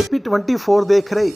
AP24 ਦੇਖ ਰਹੇ।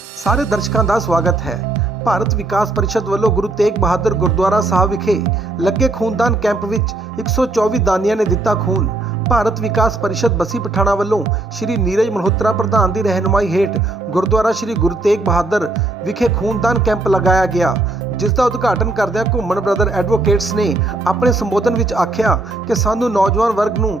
ਸਾਰੇ ਦਰਸ਼ਕਾਂ ਦਾ ਸਵਾਗਤ ਹੈ। ਭਾਰਤ ਵਿਕਾਸ ਪਰਿਸ਼ਦ ਵੱਲੋਂ ਗੁਰੂ ਤੇਗ ਬਹਾਦਰ ਗੁਰਦੁਆਰਾ ਸਾਹਿਬ ਵਿਖੇ ਲੱਗੇ ਖੂਨਦਾਨ ਕੈਂਪ ਵਿੱਚ 124 ਦਾਨੀਆਂ ਨੇ ਦਿੱਤਾ ਖੂਨ। ਭਾਰਤ ਵਿਕਾਸ ਪਰਿਸ਼ਦ ਬਸੀ ਪਠਾਣਾ ਵੱਲੋਂ ਸ਼੍ਰੀ ਨੀਰਜ ਮਲਹੋਤਰਾ ਪ੍ਰਧਾਨ ਦੀ ਰਹਿਨੁਮਾਈ ਹੇਠ ਗੁਰਦੁਆਰਾ ਸ਼੍ਰੀ ਗੁਰੂ ਤੇਗ ਬਹਾਦਰ ਵਿਖੇ ਖੂਨਦਾਨ ਕੈਂਪ ਲਗਾਇਆ ਗਿਆ, ਜਿਸ ਦਾ ਉਦਘਾਟਨ ਕਰਦਿਆਂ ਘੁੰਮਣ ਬ੍ਰਦਰ ਐਡਵੋਕੇਟਸ ਨੇ ਆਪਣੇ ਸੰਬੋਧਨ ਵਿੱਚ ਆਖਿਆ ਕਿ ਸਾਨੂੰ ਨੌਜਵਾਨ ਵਰਗ ਨੂੰ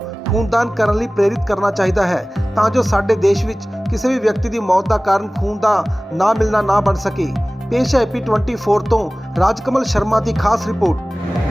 ਖੂਨਦਾਨ ਕਰਨ ਲਈ ਪ੍ਰੇਰਿਤ ਕਰਨਾ ਚਾਹੀਦਾ ਹੈ, ਤਾਂ ਜੋ ਸਾਡੇ ਦੇਸ਼ ਵਿੱਚ ਕਿਸੇ ਵੀ ਵਿਅਕਤੀ ਦੀ ਮੌਤ ਦਾ ਕਾਰਨ ਖੂਨ ਦਾ ਨਾ ਮਿਲਣਾ ਨਾ ਬਣ ਸਕੇ। ਪੇਸ਼ ਹੈ ਪੀ24 ਤੋਂ ਰਾਜਕਮਲ ਸ਼ਰਮਾ ਦੀ ਖਾਸ ਰਿਪੋਰਟ।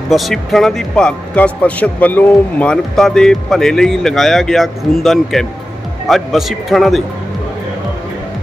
ਬਸੀ ਪਠਾਣਾ ਦੀ ਭਾਰਤ ਵਿਕਾਸ ਪਰਿਸ਼ਦ ਵੱਲੋਂ ਮਾਨਵਤਾ ਦੇ ਭਲੇ ਲਈ ਲਗਾਇਆ ਗਿਆ ਖੂਨਦਾਨ ਕੈਂਪ। ਅੱਜ ਬਸੀ ਥਾਣਾ ਦੇ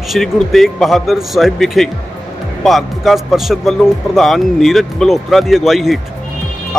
ਸ੍ਰੀ ਗੁਰੂ ਤੇਗ ਬਹਾਦਰ ਸਾਹਿਬ ਵਿਖੇ ਭਾਰਤ ਵਿਕਾਸ ਪਰਿਸ਼ਦ ਵੱਲੋਂ ਪ੍ਰਧਾਨ ਨੀਰਜ ਮਲਹੋਤਰਾ ਦੀ ਅਗਵਾਈ ਹੇਠ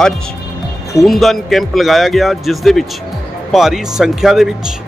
ਅੱਜ ਖੂਨਦਾਨ ਕੈਂਪ ਲਗਾਇਆ ਗਿਆ, ਜਿਸ ਦੇ ਵਿੱਚ ਭਾਰੀ ਸੰਖਿਆ ਦੇ ਵਿੱਚ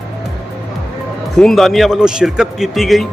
ਖੂਨਦਾਨੀਆਂ ਵੱਲੋਂ ਸ਼ਿਰਕਤ ਕੀਤੀ ਗਈ।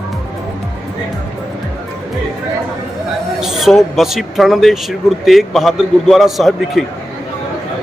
ਸੋ ਬਸੀ ਪਠਾਣਾ ਦੇ ਸ੍ਰੀ ਗੁਰੂ ਤੇਗ ਬਹਾਦਰ ਗੁਰਦੁਆਰਾ ਸਾਹਿਬ ਵਿਖੇ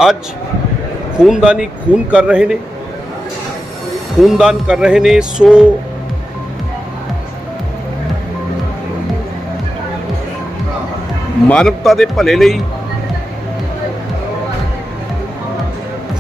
ਅੱਜ ਖੂਨਦਾਨੀ ਖੂਨ ਕਰ ਰਹੇ ਨੇ, ਖੂਨਦਾਨ ਕਰ ਰਹੇ ਨੇ। ਸੋ ਮਾਨਵਤਾ ਦੇ ਭਲੇ ਲਈ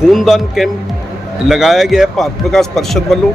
ਖੂਨਦਾਨ ਕੈਂਪ ਲਗਾਇਆ ਗਿਆ ਭਾਰਤ ਵਿਕਾਸ ਪਰਿਸ਼ਦ ਵੱਲੋਂ।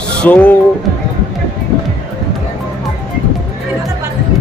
ਸੋ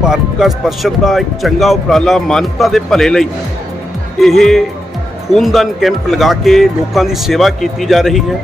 ਭਾਰਤ ਵਿਕਾਸ ਪਰਿਸ਼ਦ ਦਾ ਇੱਕ ਚੰਗਾ ਉਪਰਾਲਾ ਮਾਨਵਤਾ ਦੇ ਭਲੇ ਲਈ ਇਹ ਖੂਨਦਾਨ ਕੈਂਪ ਲਗਾ ਕੇ ਲੋਕਾਂ ਦੀ ਸੇਵਾ ਕੀਤੀ ਜਾ ਰਹੀ ਹੈ।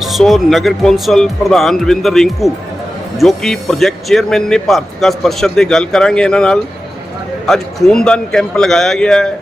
ਸੋ ਨਗਰ ਕੌਂਸਲ ਪ੍ਰਧਾਨ ਰਵਿੰਦਰ ਰਿੰਕੂ ਜੋ ਕਿ ਪ੍ਰੋਜੈਕਟ ਚੇਅਰਮੈਨ ਨੇ ਭਾਰਤ ਵਿਕਾਸ ਪਰਿਸ਼ਦ ਦੇ ਗੱਲ ਕਰਾਂਗੇ ਇਹਨਾਂ ਨਾਲ। ਅੱਜ ਖੂਨਦਾਨ ਕੈਂਪ ਲਗਾਇਆ ਗਿਆ ਹੈ।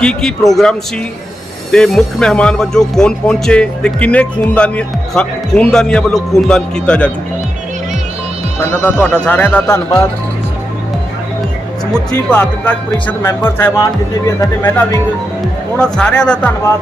ਕੀ ਕੀ ਪ੍ਰੋਗਰਾਮ ਸੀ ਤੇ ਮੁੱਖ ਮਹਿਮਾਨ ਵਜੋਂ ਕੌਣ ਪਹੁੰਚੇ ਤੇ ਕਿੰਨੇ ਖੂਨਦਾਨੀ ਖਾ- ਖੂਨਦਾਨੀਆਂ ਵੱਲੋਂ ਖੂਨਦਾਨ ਕੀਤਾ ਜਾ ਚੁੱਕਾ? ਪਹਿਲਾਂ ਤਾਂ ਤੁਹਾਡਾ ਸਾਰਿਆਂ ਦਾ ਧੰਨਵਾਦ। ਸਮੁੱਚੀ ਭਾਰਤ ਵਿਕਾਸ ਪਰਿਸ਼ਦ ਮੈਂਬਰ ਸਾਹਿਬਾਨ ਜਿੰਨੇ ਵੀ ਹੈ ਸਾਡੇ ਮਹਿਲਾ ਵਿੰਗ ਉਹਨਾਂ ਸਾਰਿਆਂ ਦਾ ਧੰਨਵਾਦ।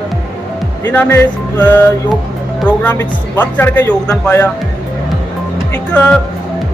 ਜਿਨ੍ਹਾਂ ਨੇ ਇਸ ਅ, ਯੋਗ ਪ੍ਰੋਗਰਾਮ ਵਿੱਚ ਵੱਧ ਚੜ ਕੇ ਯੋਗਦਾਨ ਪਾਇਆ। ਇੱਕ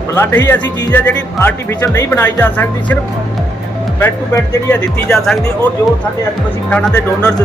ਬਲੱਡ ਹੀ ਐਸੀ ਚੀਜ਼ ਹੈ ਜਿਹੜੀ ਆਰਟੀਫੀਸ਼ੀਅਲ ਨਹੀਂ ਬਣਾਈ ਜਾ ਸਕਦੀ, ਸਿਰਫ ਬੈਡ ਟੂ ਬੈਡ ਜਿਹੜੀ ਹੈ ਦਿੱਤੀ ਜਾ ਸਕਦੀ ਔਰ ਜੋ ਸਾਡੇ ਅਕਬਸੀ ਖਾਣਾ ਦੇ ਡੋਨਰਸ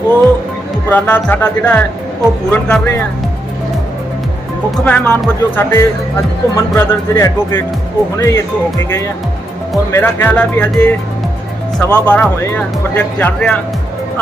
ਉਹ ਉਪਰਾਲਾ ਸਾਡਾ ਜਿਹੜਾ ਹੈ, ਉਹ ਪੂਰਨ ਕਰ ਰਹੇ ਆ। ਮੁੱਖ ਮਹਿਮਾਨ ਵਜੋਂ ਸਾਡੇ ਅੱਜ ਘੁੰਮਣ ਬ੍ਰਦਰ ਜਿਹੜੇ ਐਡਵੋਕੇਟ ਉਹ ਹੁਣੇ ਹੀ ਇੱਥੋਂ ਹੋ ਕੇ ਗਏ ਆ। ਔਰ ਮੇਰਾ ਖਿਆਲ ਹੈ ਵੀ ਹਜੇ ਸਵਾ 12 ਹੋਏ ਆ ਪ੍ਰੋਜੈਕਟ ਚੱਲ ਰਿਹਾ।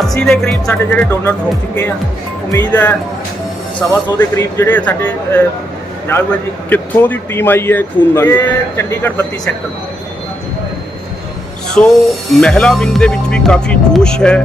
80 ਦੇ ਕਰੀਬ ਸਾਡੇ ਜਿਹੜੇ ਡੋਨਰ ਹੋ ਚੁੱਕੇ ਆ। ਉਮੀਦ ਹੈ ਸਵਾ ਸੌ ਦੇ ਕਰੀਬ ਜਿਹੜੇ ਸਾਡੇ ਜੀ। ਕਿੱਥੋਂ ਦੀ ਟੀਮ ਆਈ ਹੈ ਖੂਨਦਾਨ? ਇਹ ਚੰਡੀਗੜ੍ਹ 32 ਸੈਕਟਰ। ਸੋ ਮਹਿਲਾ ਵਿੰਗ ਦੇ ਵਿੱਚ ਵੀ ਕਾਫੀ ਜੋਸ਼ ਹੈ।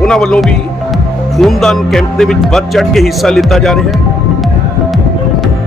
ਉਹਨਾਂ ਵੱਲੋਂ ਵੀ ਖੂਨਦਾਨ ਕੈਂਪ ਦੇ ਵਿੱਚ ਵੱਧ ਚੜ ਕੇ ਹਿੱਸਾ ਲਿੱਤਾ ਜਾ ਰਿਹਾ ਹੈ।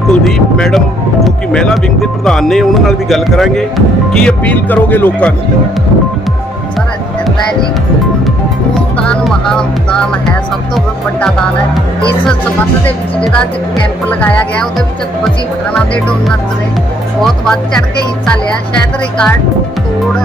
ਕੁਲਦੀਪ ਮੈਡਮ ਜੋ ਕਿ ਮਹਿਲਾ ਵਿੰਗ ਦੇ ਪ੍ਰਧਾਨ ਨੇ ਉਹਨਾਂ ਨਾਲ ਵੀ ਗੱਲ ਕਰਾਂਗੇ। ਕੀ ਅਪੀਲ ਕਰੋਗੇ ਲੋਕਾਂ ਨੂੰ? ਮਹਾਦਾਨ ਹੈ ਸਭ ਤੋਂ ਵੱਡਾ ਦਾਨ ਹੈ। ਇਸ ਸੰਬੰਧ ਦੇ ਵਿੱਚ ਜਿਹੜਾ ਕੈਂਪ ਲਗਾਇਆ ਗਿਆ, ਉਹਦੇ ਵਿੱਚ ਬਸੀ ਪਠਾਣਾ ਦੇ ਡੋਨਰਸ ਨੇ ਬਹੁਤ ਵੱਧ ਚੜ ਕੇ ਹਿੱਸਾ ਲਿਆ। ਸ਼ਾਇਦ ਰਿਕਾਰਡ ਤੋੜ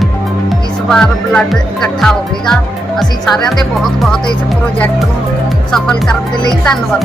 ਇਸ ਵਾਰ ਬਲੱਡ ਇਕੱਠਾ ਹੋਵੇਗਾ। ਅਸੀਂ ਸਾਰਿਆਂ ਦੇ ਬਹੁਤ ਬਹੁਤ ਇਸ ਪ੍ਰੋਜੈਕਟ ਨੂੰ ਸਫਲ ਕਰਨ ਦੇ ਲਈ ਧੰਨਵਾਦ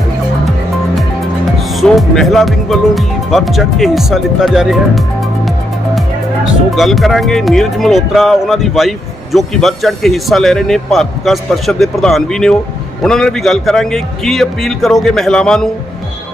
ਸੋ ਮਹਿਲਾ ਵਿੰਗ ਵੱਲੋਂ ਵੀ ਵੱਧ ਚੜ ਕੇ ਹਿੱਸਾ ਲਿੱਤਾ ਜਾ ਰਿਹਾ ਹੈ। ਸੋ ਗੱਲ ਕਰਾਂਗੇ ਨੀਰਜ ਮਲਹੋਤਰਾ, ਉਹਨਾਂ ਦੀ ਵਾਈਫ ਜੋ ਕਿ ਵੱਧ ਚੜ ਕੇ ਹਿੱਸਾ ਲੈ ਰਹੇ ਨੇ, ਭਾਰਤ ਵਿਕਾਸ ਪਰਿਸ਼ਦ ਦੇ ਪ੍ਰਧਾਨ ਵੀ ਨੇ ਉਹ। ਉਹਨਾਂ ਨਾਲ ਵੀ ਗੱਲ ਕਰਾਂਗੇ, ਕੀ ਅਪੀਲ ਕਰੋਗੇ ਮਹਿਲਾਵਾਂ ਨੂੰ?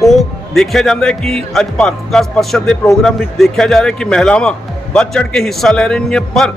ਉਹ ਦੇਖਿਆ ਜਾਂਦਾ ਹੈ ਕਿ ਅੱਜ ਭਾਰਤ ਵਿਕਾਸ ਪਰਿਸ਼ਦ ਦੇ ਪ੍ਰੋਗਰਾਮ ਵਿੱਚ ਦੇਖਿਆ ਜਾ ਰਿਹਾ ਕਿ ਮਹਿਲਾਵਾਂ ਵੱਧ ਚੜ ਕੇ ਹਿੱਸਾ ਲੈ ਰਹੀਆਂ ਪਰ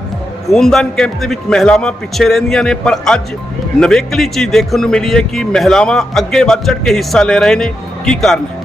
ਖੂਨਦਾਨ ਕੈਂਪ ਦੇ ਵਿੱਚ ਮਹਿਲਾਵਾਂ ਪਿੱਛੇ ਰਹਿੰਦੀਆਂ ਨੇ। ਪਰ ਅੱਜ ਨਵੇਕਲੀ ਚੀਜ਼ ਦੇਖਣ ਨੂੰ ਮਿਲੀ ਹੈ ਕਿ ਮਹਿਲਾਵਾਂ ਅੱਗੇ ਵੱਧ ਚੜ ਕੇ ਹਿੱਸਾ ਲੈ ਰਹੇ ਨੇ। ਕੀ ਕਾਰਨ ਹੈ?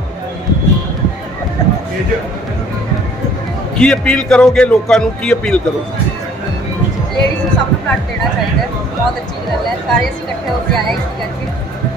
ਕੀ ਅਪੀਲ ਕਰੋਗੇ ਲੋਕਾਂ ਨੂੰ? ਕੀ ਅਪੀਲ ਕਰੋਗੇ? ਲੇਡੀਜ਼ ਨੂੰ ਸਭ ਨੂੰ ਬਲੱਡ ਦੇਣਾ ਚਾਹੀਦਾ ਹੈ। ਬਹੁਤ ਅੱਛੀ ਗੱਲ ਹੈ। ਸਾਰੇ ਅਸੀਂ ਇਕੱਠੇ ਹੋ ਕੇ ਆਏ ਇਸ ਕਰਕੇ।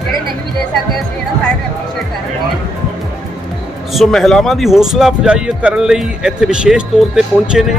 ਜਿਹੜੇ ਨਹੀਂ ਵੀ ਦੇ ਸਕਦੇ, ਅਸੀਂ ਇਹਨਾਂ ਸਾਰਿਆਂ ਨੂੰ ਐਪਰੀਸ਼ੀਏਟ ਕਰ ਰਹੇ ਹਾਂ। ਸੋ ਮਹਿਲਾਵਾਂ ਦੀ ਹੌਸਲਾ ਅਫਜ਼ਾਈ ਕਰਨ ਲਈ ਇੱਥੇ ਵਿਸ਼ੇਸ਼ ਤੌਰ ਤੇ ਪਹੁੰਚੇ ਨੇ।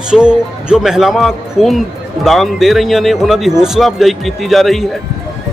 ਸੋ ਜੋ ਮਹਿਲਾਵਾਂ ਖੂਨ ਦਾਨ ਦੇ ਰਹੀਆਂ ਨੇ, ਉਹਨਾਂ ਦੀ ਹੌਸਲਾ ਅਫਜ਼ਾਈ ਕੀਤੀ ਜਾ ਰਹੀ ਹੈ।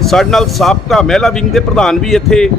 ਸਾਡੇ ਨਾਲ ਸਾਬਕਾ ਮਹਿਲਾ ਵਿੰਗ ਦੇ ਪ੍ਰਧਾਨ ਵੀ ਇੱਥੇ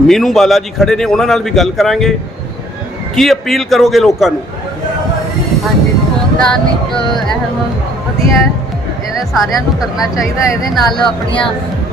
ਮੀਨੂ ਬਾਲਾ ਜੀ ਖੜੇ ਨੇ। ਉਹਨਾਂ ਨਾਲ ਵੀ ਗੱਲ ਕਰਾਂਗੇ। ਕੀ ਅਪੀਲ ਕਰੋਗੇ ਲੋਕਾਂ ਨੂੰ? ਹਾਂਜੀ, ਖੂਨਦਾਨ ਇੱਕ ਅਹਿਮ, ਵਧੀਆ ਹੈ। ਇਹਨੇ ਸਾਰਿਆਂ ਨੂੰ ਕਰਨਾ ਚਾਹੀਦਾ ਇਹਦੇ ਨਾਲ ਆਪਣੀਆਂ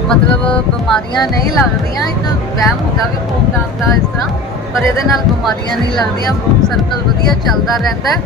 ਮਤਲਬ ਬਿਮਾਰੀਆਂ ਨਹੀਂ ਲੱਗਦੀਆਂ। ਇੱਕ ਵਹਿਮ ਹੁੰਦਾ ਵੀ ਖੂਨਦਾਨ ਦਾ ਇਸ ਤਰ੍ਹਾਂ, ਪਰ ਇਹਦੇ ਨਾਲ ਬਿਮਾਰੀਆਂ ਨਹੀਂ ਲੱਗਦੀਆਂ। ਸਰਕਲ ਵਧੀਆ ਚੱਲਦਾ ਰਹਿੰਦਾ ਹੈ।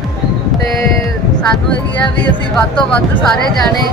ਤੇ ਸਾਨੂੰ ਇਹੀ ਹੈ ਵੀ ਅਸੀਂ ਵੱਧ ਤੋਂ ਵੱਧ ਸਾਰੇ ਜਾਣੇ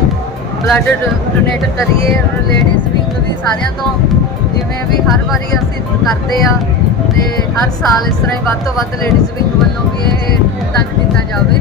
ਬਲੱਡ ਡੋਨੇਟ ਕਰੀਏ। ਲੇਡੀਜ਼ ਵਿੰਗ ਵੀ ਸਾਰਿਆਂ ਤੋਂ। ਜਿਵੇਂ ਵੀ ਹਰ ਵਾਰੀ ਅਸੀਂ ਕਰਦੇ ਆ, ਤੇ ਹਰ ਸਾਲ ਇਸ ਤਰ੍ਹਾਂ ਹੀ ਵੱਧ ਤੋਂ ਵੱਧ ਲੇਡੀਜ਼ ਵਿੰਗ ਵੱਲੋਂ ਵੀ ਇਹ ਖੂਨਦਾਨ ਕੀਤਾ ਜਾਵੇ।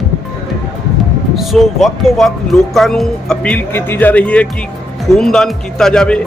ਸੋ ਵੱਧ ਤੋਂ ਵੱਧ ਲੋਕਾਂ ਨੂੰ ਅਪੀਲ ਕੀਤੀ ਜਾ ਰਹੀ ਹੈ ਕਿ ਖੂਨਦਾਨ ਕੀਤਾ ਜਾਵੇ।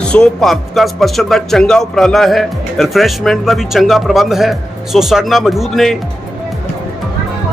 ਸੋ ਭਾਰਤ ਵਿਕਾਸ ਪਰਿਸ਼ਦ ਦਾ ਚੰਗਾ ਉਪਰਾਲਾ ਹੈ ਰਿਫਰੈਸ਼ਮੈਂਟ ਦਾ ਵੀ ਚੰਗਾ ਪ੍ਰਬੰਧ ਹੈ। ਸੋ ਸਾਡੇ ਨਾਲ ਮੌਜੂਦ ਨੇ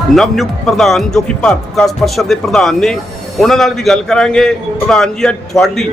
ਨਵ ਨਿਯੁਕਤ ਪ੍ਰਧਾਨ ਜੋ ਕਿ ਭਾਰਤ ਵਿਕਾਸ ਪਰਿਸ਼ਦ ਦੇ ਪ੍ਰਧਾਨ ਨੇ। ਉਹਨਾਂ ਨਾਲ ਵੀ ਗੱਲ ਕਰਾਂਗੇ। ਪ੍ਰਧਾਨ ਜੀ, ਅੱਜ ਤੁਹਾਡੀ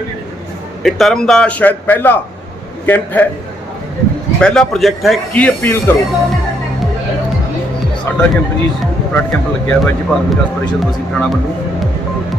ਇਹ ਟਰਮ ਦਾ ਸ਼ਾਇਦ ਪਹਿਲਾ ਕੈਂਪ ਹੈ। ਪਹਿਲਾ ਪ੍ਰੋਜੈਕਟ ਹੈ। ਕੀ ਅਪੀਲ ਕਰੋ ਸਾਡਾ ਕੈਂਪ ਜੀ ਬਲੱਡ ਕੈਂਪ ਲੱਗਿਆ ਹੋਇਆ ਜੀ ਭਾਰਤ ਵਿਕਾਸ ਪਰਿਸ਼ਦ ਵਸੀ ਥਾਣਾ ਵੱਲੋਂ।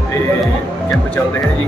ਤੇ ਕੈਂਪ ਚੱਲ ਰਿਹਾ ਜੀ।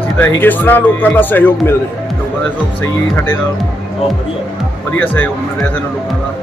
ਅਸੀਂ ਤਾਂ ਇਹੀ ਕਿਸ ਤਰ੍ਹਾਂ ਲੋਕਾਂ ਦਾ ਸਹਿਯੋਗ ਮਿਲ ਰਿਹਾ? ਹੈ ਲੋਕਾਂ ਦਾ ਸਭ ਸਹੀ ਸਾਡੇ ਨਾਲ। ਬਹੁਤ ਵਧੀਆ। ਵਧੀਆ ਸਹਿਯੋਗ ਮਿਲ ਰਿਹਾ ਸਾਨੂੰ ਲੋਕਾਂ ਦਾ।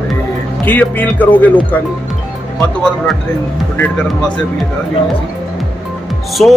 ਤੇ ਕੀ ਅਪੀਲ ਕਰੋਗੇ ਲੋਕਾਂ ਨੂੰ? ਵੱਧ ਤੋਂ ਵੱਧ ਬਲੱਡ ਦੇ ਡੋਨੇਟ ਕਰਨ ਵਾਸਤੇ ਅਪੀਲ ਕਰਾਂਗੇ ਜੀ ਅਸੀਂ। ਸੋ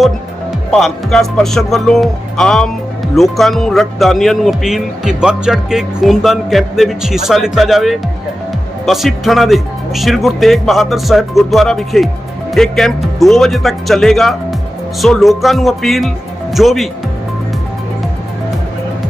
ਭਾਰਤ ਵਿਕਾਸ ਪਰਿਸ਼ਦ ਵੱਲੋਂ ਆਮ ਲੋਕਾਂ ਨੂੰ ਰਕਤਦਾਨੀਆਂ ਨੂੰ ਅਪੀਲ ਕਿ ਵੱਧ ਚੜ ਕੇ ਖੂਨਦਾਨ ਕੈਂਪ ਦੇ ਵਿੱਚ ਹਿੱਸਾ ਲਿੱਤਾ ਜਾਵੇ। ਬਸੀ ਪਠਾਣਾ ਦੇ ਸ਼੍ਰੀ ਗੁਰੂ ਤੇਗ ਬਹਾਦਰ ਸਾਹਿਬ ਗੁਰਦੁਆਰਾ ਵਿਖੇ ਇਹ ਕੈਂਪ 2 ਵਜੇ ਤੱਕ ਚੱਲੇਗਾ। ਸੋ ਲੋਕਾਂ ਨੂੰ ਅਪੀਲ, ਜੋ ਵੀ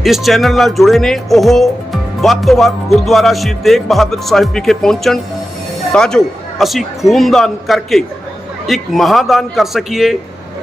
ਇਸ ਚੈਨਲ ਨਾਲ ਜੁੜੇ ਨੇ, ਉਹ ਵੱਧ ਤੋਂ ਵੱਧ ਗੁਰਦੁਆਰਾ ਸ਼੍ਰੀ ਤੇਗ ਬਹਾਦਰ ਸਾਹਿਬ ਵਿਖੇ ਪਹੁੰਚਣ, ਤਾਂ ਜੋ ਅਸੀਂ ਖੂਨਦਾਨ ਕਰਕੇ ਇੱਕ ਮਹਾਦਾਨ ਕਰ ਸਕੀਏ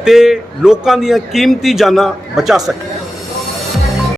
ਤੇ ਲੋਕਾਂ ਦੀਆਂ ਕੀਮਤੀ ਜਾਨਾਂ ਬਚਾ ਸਕੀਏ।